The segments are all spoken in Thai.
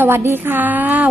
สวัสดีค่ะ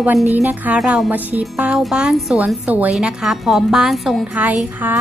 วันนี้นะคะเรามาชี้เป้าบ้านสวนสวยนะคะ พร้อมบ้านทรงไทยค่ะ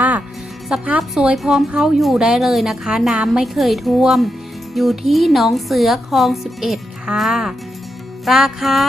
สภาพสวยพร้อมเข้าอยู่ได้เลยนะคะ น้ำไม่เคยท่วม อยู่ที่หนองเสือคลอง 11 ค่ะ ราคา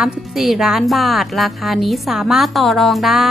34 ล้านบาท ราคานี้สามารถต่อรองได้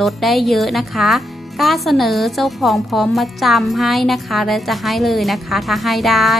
ลดได้เยอะนะคะกล้าเสนอเจ้าของพร้อมมาจำให้นะคะ และจะให้เลยนะคะ ถ้าให้ได้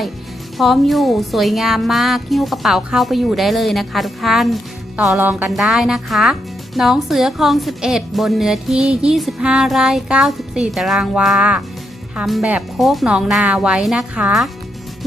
ร้อมอยู่สวยงามมากหิ้วกระเป๋าเข้าไปอยู่ได้เลยนะคะ ทุกท่านต่อรองกันได้นะคะ น้องเสือคลอง 11 บนเนื้อที่ 25 ไร่ 94 ตารางวาทำแบบโคกหนองนาไว้นะคะ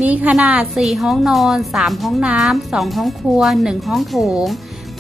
มีขนาด 4 ห้องนอน 3 ห้องน้ำ 2 ห้องครัว 1 ห้องโถง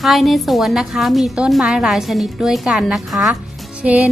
ภายในสวนนะคะมีต้นไม้หลายชนิดด้วยกันนะคะ เช่น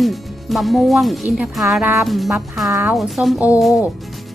มะม่วง อินทผลัม มะพร้าว ส้มโอ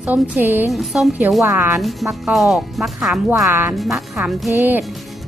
ส้มเช้ง ส้มเขียวหวาน มะกอก มะขามหวาน มะขามเทศ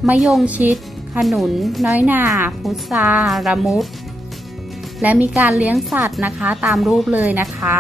มะยงชิด ขนุน น้อยหนาพุทราระมุด และมีการเลี้ยงสัตว์นะคะตามรูปเลยนะคะ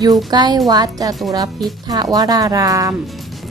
อยู่ใกล้วัดจตุรพิทวราราม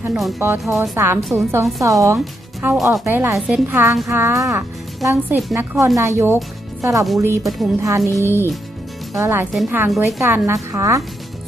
ถนนปท 3022 เข้าออกได้หลายเส้นทางค่ะลังสิตนครนายก สระบุรีปทุมธานี ก็หลายเส้นทางด้วยกันนะคะ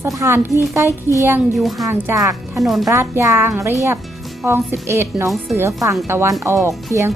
สถานที่ใกล้เคียงอยู่ห่างจากถนนราดยางเรียบคลอง 11 หนองเสือฝั่งตะวันออกเพียง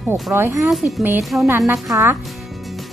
650 เมตรเท่านั้นนะคะ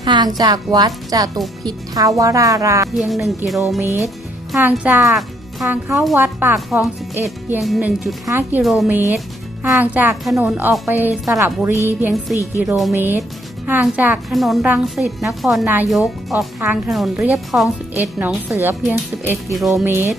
ห่างจากวัดจตุพิทาวรารามเพียง 1 กิโลเมตร ห่างจากทางเข้าวัดปากคลอง 11 เพียง 1.5 กิโลเมตร ห่างจากถนนออกไปสระบุรีเพียง 4 กิโลเมตร ห่างจากถนนรังสิตนครนายกออกทางถนนเรียบคลอง 11 หนองเสือเพียง 11 กิโลเมตร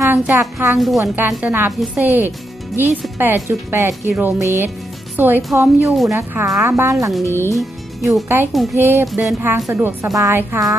ห่างจากทางด่วนกาญจนาพิเศษ28.8 กิโลเมตร สวยพร้อมอยู่นะคะ บ้านหลังนี้ อยู่ใกล้กรุงเทพเดินทางสะดวกสบายค่ะ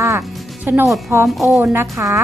โฉนดพร้อมโอนนะคะ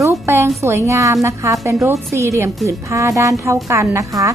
รูปแปลงสวยงามนะคะ เป็นรูปสี่เหลี่ยมผืนผ้าด้านเท่ากันนะคะ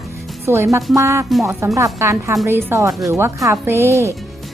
สวยมากๆ เหมาะสำหรับการทำรีสอร์ทหรือว่าคาเฟ่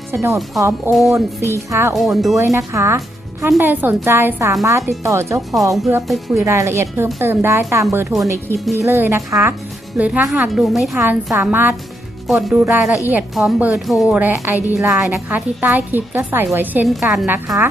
โฉนดพร้อมโอน ฟรีค่าโอนด้วยนะคะ ท่านใดสนใจสามารถติดต่อเจ้าของเพื่อไปคุยรายละเอียดเพิ่มเติมได้ตามเบอร์โทรในคลิปนี้เลยนะคะ หรือถ้าหากดูไม่ทันสามารถกดดูรายละเอียดพร้อมเบอร์โทรและ ID Line นะคะ ที่ใต้คลิปก็ใส่ไว้เช่นกันนะคะ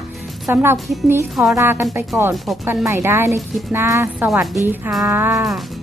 สำหรับคลิปนี้ขอลากันไปก่อน พบกันใหม่ได้ในคลิปหน้า สวัสดีค่ะ